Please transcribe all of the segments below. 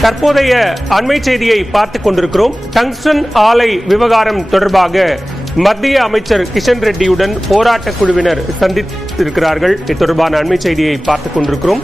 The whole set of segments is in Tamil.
தற்போதைய அண்மை செய்தியை பார்த்துக் கொண்டிருக்கிறோம். டங்ஸ்டன் ஆலை விவகாரம் தொடர்பாக மத்திய அமைச்சர் கிஷன் ரெட்டியுடன் போராட்ட குழுவினர் சந்தித்திருக்கிறார்கள். இது தொடர்பான அண்மை செய்தியை பார்த்துக் கொண்டிருக்கிறோம்.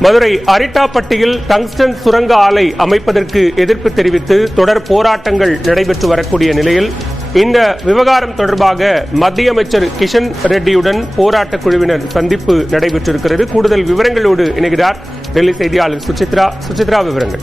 மதுரை அரிட்டாப்பட்டியில் டங்ஸ்டன் சுரங்க ஆலை அமைப்பதற்கு எதிர்ப்பு தெரிவித்து தொடர் போராட்டங்கள் நடைபெற்று வரக்கூடிய நிலையில் இந்த விவகாரம் தொடர்பாக மத்திய அமைச்சர் கிஷன் ரெட்டியுடன் போராட்ட குழுவினர் சந்திப்பு நடைபெற்றிருக்கிறது. கூடுதல் விவரங்களோடு இணைகிறார் டெல்லி செய்தியாளர் சுசித்ரா. சுசித்ரா விவரங்கள்.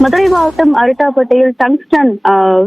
மதுரை மாவட்டம் அரிட்டாப்பட்டியில் டங்ஸ்டன் ஆஹ்,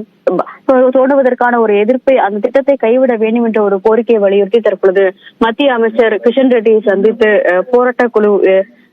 ஒரு எதிர்ப்பை அந்த திட்டத்தை கைவிட வேண்டும் என்ற ஒரு கோரிக்கையை வலியுறுத்தி தற்பொழுது மத்திய அமைச்சர் கிஷன் ரெட்டியை சந்தித்து போராட்ட குழு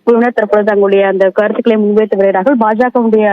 குழுவினர் தற்பொழுது தங்களுடைய அந்த கருத்துக்களை முன்வைத்து வருகிறார்கள். பாஜகவுடைய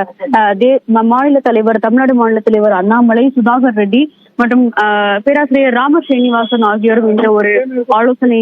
மாநில தலைவர் தமிழ்நாடு மாநில தலைவர் அண்ணாமலை சுதாகர் ரெட்டி மற்றும் ஆஹ், பேராசிரியர் ராம ஸ்ரீனிவாசன் ஆகியோரும் இந்த ஒரு ஆலோசனை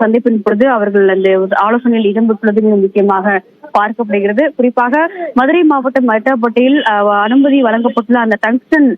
சந்திப்பின் பொழுது அவர்கள் அந்த ஆலோசனையில் இடம்பெற்றுள்ளது மிக முக்கியமாக பார்க்கப்படுகிறது. குறிப்பாக மதுரை மாவட்டம் மட்டாப்பட்டியில் அனுமதி வழங்கப்பட்டுள்ள அந்த டங்ஸ்டன்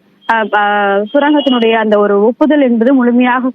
சுரங்கத்தினுடைய அந்த ஒரு ஒப்புதல் என்பது முழுமையாக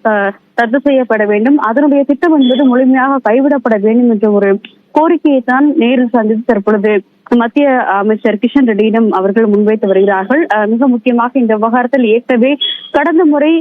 ரத்து செய்யப்பட வேண்டும். அதனுடைய திட்டம் என்பது முழுமையாக கைவிடப்பட வேண்டும் என்ற ஒரு கோரிக்கையை தான் நேரில் சந்தித்து தற்பொழுது மத்திய அமைச்சர் கிஷன் ரெட்டியிடம் அவர்கள் முன்வைத்து வருகிறார்கள். மிக முக்கியமாக இந்த விவகாரத்தில் ஏற்கனவே கடந்த முறை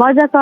பாஜக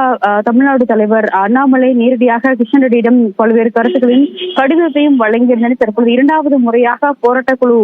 தமிழ்நாடு தலைவர் அண்ணாமலை நேரடியாக கிஷன் ரெட்டியிடம் பல்வேறு கருத்துக்களின் கடிதத்தையும் வழங்கியிருந்தனர். தற்பொழுது இரண்டாவது முறையாக போராட்ட குழு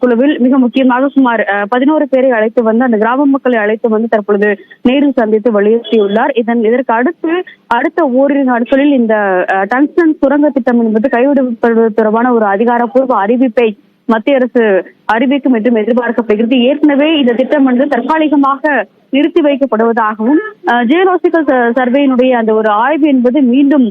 குழுவில் மிக முக்கியமாக சுமார் பதினோரு பேரை அழைத்து வந்து அந்த கிராம மக்களை அழைத்து வந்து தற்பொழுது நேரில் சந்தித்து வலியுறுத்தியுள்ளார். இதன் இதற்கு அடுத்து அடுத்த ஓரிரு நாட்களில் இந்த ஆஹ், டங்ஸ்டன் சுரங்க திட்டம் என்பது கைவிடப்படுவது தொடர்பான ஒரு அதிகாரப்பூர்வ அறிவிப்பை மத்திய அரசு அறிவிக்கும் என்றும் எதிர்பார்க்கப்படுகிறது. ஏற்கனவே இந்த திட்டம் வந்து தற்காலிகமாக நிறுத்தி வைக்கப்படுவதாகவும் ஜியோலாஜிக்கல் சர்வேயினுடைய அந்த ஒரு ஆய்வு என்பது மீண்டும்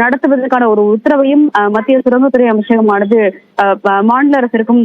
நடத்துவதற்கான ஒரு உத்தரவையும் மத்திய சுரங்கத்துறை அமைச்சகமானது மாநில அரசிற்கும்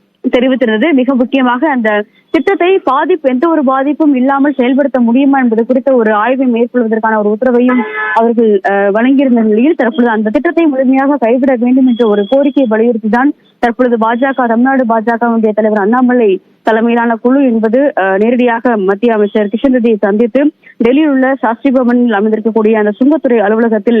தெரிவித்திருந்தது. மிக முக்கியமாக அந்த திட்டத்தை பாதிப்பு எந்த ஒரு பாதிப்பும் இல்லாமல் செயல்படுத்த முடியுமா என்பது குறித்த ஒரு ஆய்வை மேற்கொள்வதற்கான ஒரு உத்தரவையும் அவர்கள் வழங்கியிருந்த நிலையில் தற்பொழுது அந்த திட்டத்தை முழுமையாக கைவிட வேண்டும் என்ற ஒரு கோரிக்கையை வலியுறுத்தி தான் தற்பொழுது பாஜக தமிழ்நாடு பாஜகவுடைய தலைவர் அண்ணாமலை தலைமையிலான குழு என்பது அஹ், நேரடியாக மத்திய அமைச்சர் கிஷன் ரெட்டியை சந்தித்து டெல்லியில் உள்ள சாஸ்திரி பவனில் அமைந்திருக்கக்கூடிய அந்த சுங்கத்துறை அலுவலகத்தில்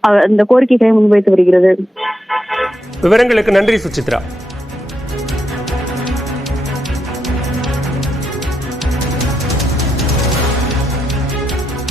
அந்த இந்த கோரிக்கைகளை முன்வைத்து வருகிறது. விவரங்களுக்கு நன்றி சுசித்ரா.